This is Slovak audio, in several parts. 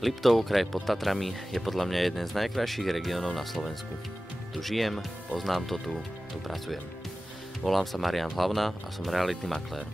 Liptov, kraj pod Tatrami, je podľa mňa jeden z najkrajších regiónov na Slovensku. Tu žijem, poznám to tu, tu pracujem. Volám sa Marian Hlavna a som realitný maklér.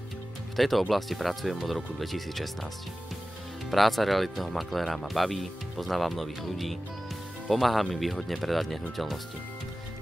V tejto oblasti pracujem od roku 2016. Práca realitného makléra ma baví, poznávam nových ľudí, pomáha mi výhodne predať nehnuteľnosti.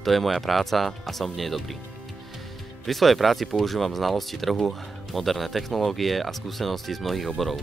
To je moja práca a som v nej dobrý. Pri svojej práci používam znalosti trhu, moderné technológie a skúsenosti z mnohých oborov.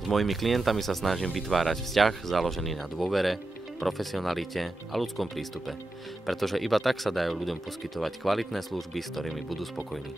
S mojimi klientami sa snažím vytvárať vzťah založený na dôvere, profesionalite a ľudskom prístupe, pretože iba tak sa dajú ľuďom poskytovať kvalitné služby, s ktorými budú spokojní.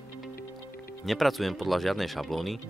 Nepracujem podľa žiadnej šablóny,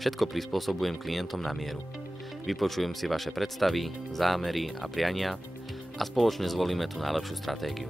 všetko prispôsobujem klientom na mieru. Vypočujem si vaše predstavy, zámery a priania a spoločne zvolíme tú najlepšiu stratégiu.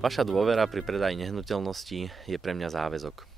Vaša dôvera pri predaji nehnuteľnosti je pre mňa záväzok.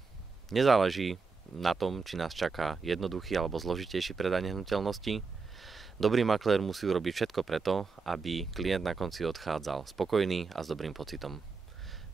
Nezáleží na tom, či nás čaká jednoduchý alebo zložitejší predaj nehnuteľnosti. Dobrý maklér musí urobiť všetko preto, aby klient na konci odchádzal spokojný a s dobrým pocitom.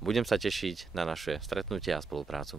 Budem sa tešiť na naše stretnutie a spoluprácu.